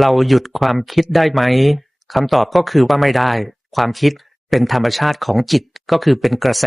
เราหยุดความคิดได้ไหมคำตอบก็คือว่าไม่ได้ ความคิดเป็นธรรมชาติของจิตก็คือเป็นกระแส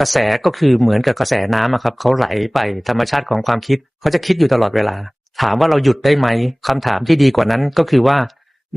กระแสก็คือเหมือนกับกระแสน้ำครับเขาไหลไปธรรมชาติของความคิดเขาจะคิดอยู่ตลอดเวลา ถามว่าเราหยุดได้ไหมคำถามที่ดีกว่านั้นก็คือว่า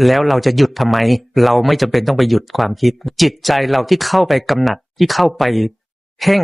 แล้วเราจะหยุดทำไม เราไม่จำเป็นต้องไปหยุดความคิด จิตใจเราที่เข้าไปกำหนัดที่เข้าไปเพ่ง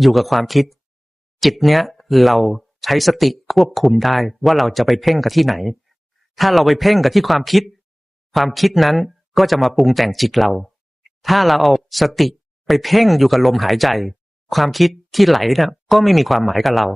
อยู่กับความคิด จิตเนี้ยเราใช้สติควบคุมได้ว่าเราจะไปเพ่งกับที่ไหน ถ้าเราไปเพ่งกับที่ความคิด ความคิดนั้นก็จะมาปรุงแต่งจิตเรา ถ้าเราเอาสติไปเพ่งอยู่กับลมหายใจ ความคิดที่ไหลน่ะก็ไม่มีความหมายกับเรา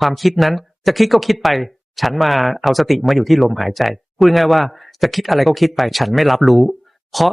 ความคิดนั้นจะคิดก็คิดไป ฉันมาเอาสติมาอยู่ที่ลมหายใจพูดง่ายว่าจะคิดอะไรก็คิดไป ฉันไม่รับรู้ เพราะ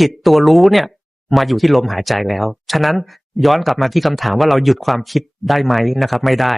จิตตัวรู้เนี่ยมาอยู่ที่ลมหายใจแล้ว ฉะนั้นย้อนกลับมาที่คำถามว่าเราหยุดความคิดได้ไหมนะครับ ไม่ได้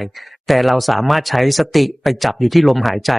แต่เราสามารถใช้สติไปจับอยู่ที่ลมหายใจ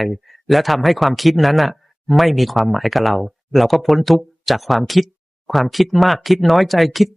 และทำให้ความคิดนั้นอะ ไม่มีความหมายกับเรา เราก็พ้นทุกข์จากความคิด ความคิดมากคิดน้อยใจคิด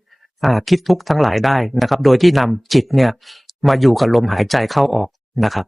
อ่าคิดทุกข์ทั้งหลายได้นะครับ โดยที่นำจิตเนี่ยมาอยู่กับลมหายใจเข้าออกนะครับ